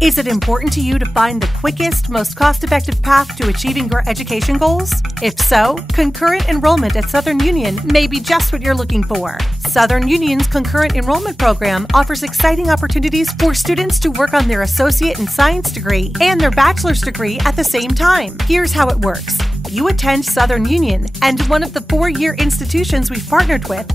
Is it important to you to find the quickest, most cost effective path to achieving your education goals? If so, concurrent enrollment at Southern Union may be just what you're looking for. Southern Union's concurrent enrollment program offers exciting opportunities for students to work on their associate in science degree and their bachelor's degree at the same time. Here's how it works you attend Southern Union and one of the four year institutions we've partnered with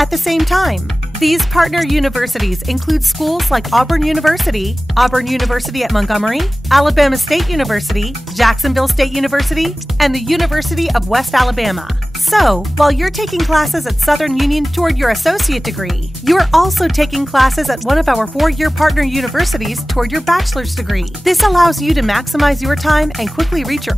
at the same time. These partner universities include schools like Auburn University, Auburn University at Montgomery, Alabama State University, Jacksonville State University, and the University of West Alabama. So, while you're taking classes at Southern Union toward your associate degree, you are also taking classes at one of our four year partner universities toward your bachelor's degree. This allows you to maximize your time and quickly reach your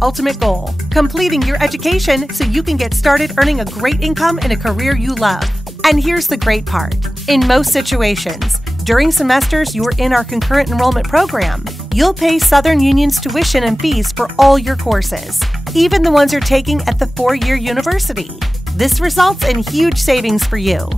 ultimate goal, completing your education so you can get started earning a great income in a career you love. And here's the great part in most situations, during semesters you're in our concurrent enrollment program, you'll pay Southern Union's tuition and fees for all your courses, even the ones you're taking at the four year university. This results in huge savings for you.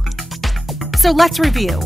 So let's review.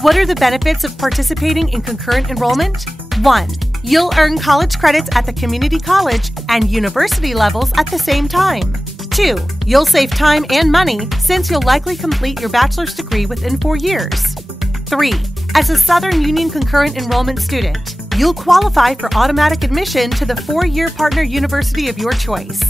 What are the benefits of participating in concurrent enrollment? 1. You'll earn college credits at the community college and university levels at the same time. 2. You'll save time and money since you'll likely complete your bachelor's degree within four years. 3. As a Southern Union concurrent enrollment student, you'll qualify for automatic admission to the four year partner university of your choice.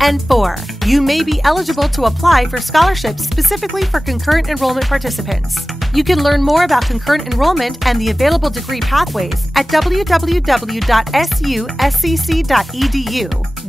And four, you may be eligible to apply for scholarships specifically for concurrent enrollment participants. You can learn more about concurrent enrollment and the available degree pathways at www.suscc.edu.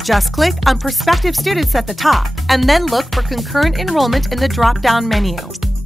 Just click on Prospective Students at the top and then look for concurrent enrollment in the drop down menu.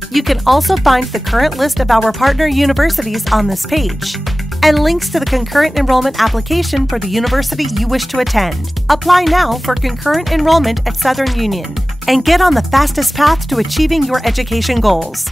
You can also find the current list of our partner universities on this page and links to the concurrent enrollment application for the university you wish to attend. Apply now for concurrent enrollment at Southern Union and get on the fastest path to achieving your education goals.